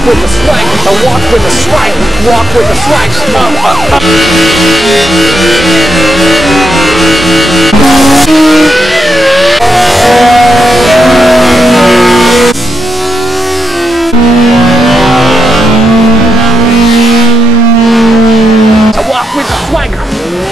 With swag. I walk with the swag. Walk with swag. Uh, uh, with swagger,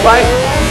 right?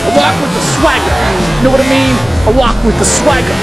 I walk with the swagger. You know what I mean? I walk with the swagger.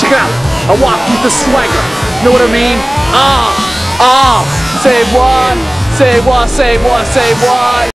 Check it out. I walk with the swagger. You know what I mean? Ah. Say what? Say what? Say what? Say what?